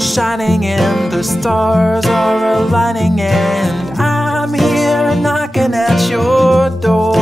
shining and the stars are aligning and I'm here knocking at your door.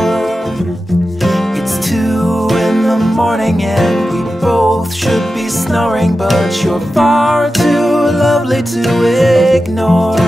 It's two in the morning and we both should be snoring, but you're far too lovely to ignore.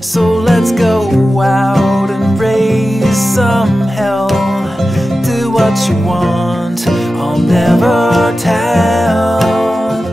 So let's go out and raise some hell. Do what you want, I'll never tell.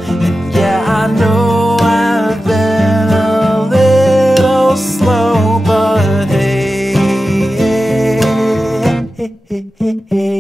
And yeah, I know I've been a little slow, but hey,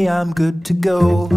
I'm good to go.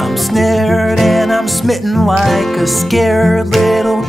I'm snared and I'm smitten like a scared little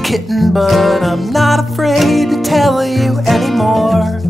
but I'm not afraid to tell you anymore.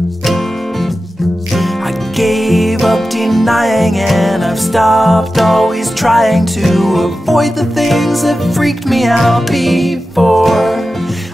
I gave up denying and I've stopped always trying to avoid the things that freaked me out before.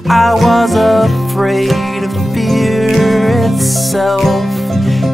I was afraid of fear itself.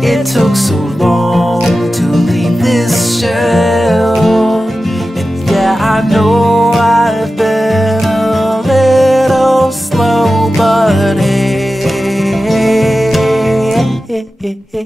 It took so long to leave this shell.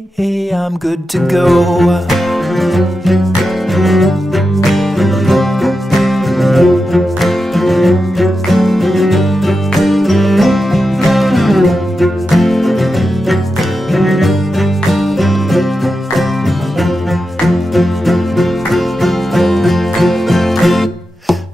Hey, I'm good to go.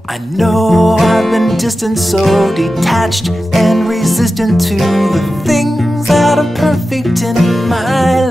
I know I've been distant, so detached and resistant to the things that are perfect in my life.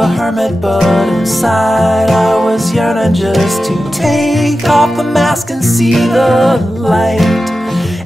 A hermit, but inside I was yearning just to take off the mask and see the light.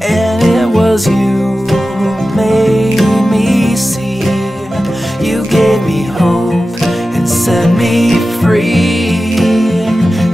And it was you who made me see. You gave me hope and set me free.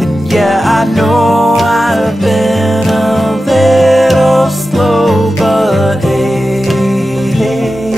And yeah, I know I've been a little slow, but hey, hey,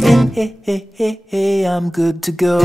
hey, hey, hey, hey, hey, I'm good to go.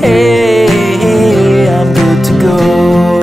Hey, hey, I'm good to go.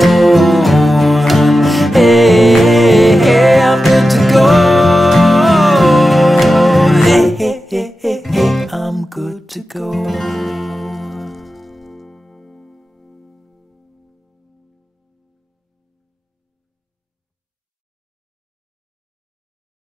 Hey, I'm good to go. Hey, hey, hey, hey, I'm good to go.